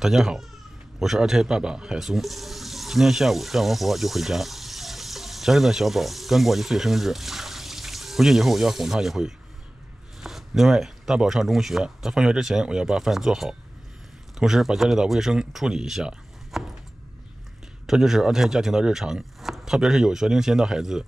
大家好，我是二胎爸爸海松。今天下午干完活就回家，家里的小宝刚过一岁生日，回去以后要哄他一会。另外，大宝上中学，他放学之前我要把饭做好，同时把家里的卫生处理一下。这就是二胎家庭的日常，特别是有学龄前的孩子，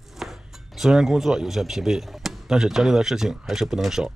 虽然工作有些疲惫，但是家里的事情还是不能少。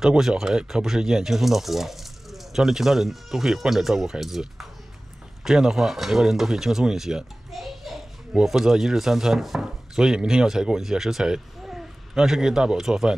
照顾小孩可不是一件轻松的活。家里其他人都会换着照顾孩子，这样的话每个人都会轻松一些。我负责一日三餐，所以明天要采购一些食材，按时给大宝做饭，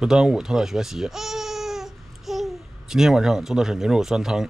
不耽误他的学习。今天晚上做的是牛肉酸汤。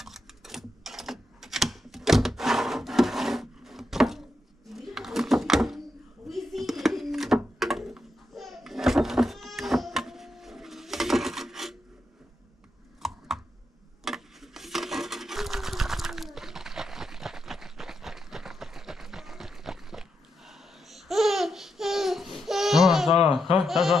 咋了？喝，再喝。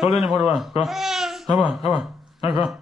少点点跑着吧，哥，喝吧，喝吧，来喝。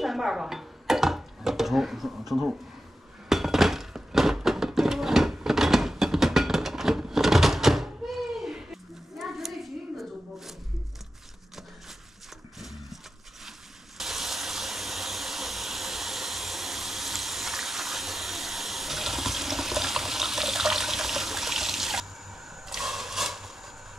三瓣吧。生头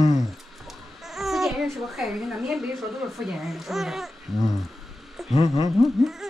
嗯。福建人是不是害人呢缅北说都是福建人是不是？嗯嗯嗯嗯。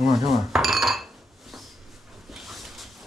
吃饭吃饭，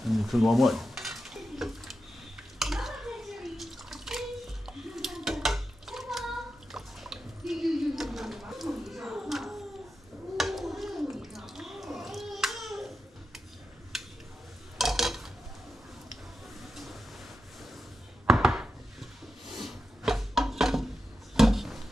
你吃萝卜去。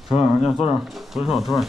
吃饭，你坐这儿，坐这儿吃饭。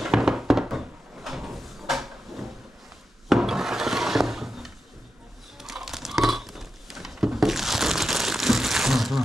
吃饭，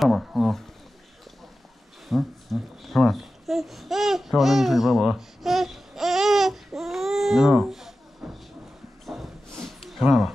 上面，嗯，嗯嗯，吃饭，吃完了你出去玩玩。嗯，吃饭吧。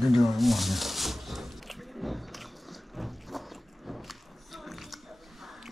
这叫什么？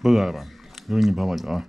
不饿了吧？一你爸爸去啊。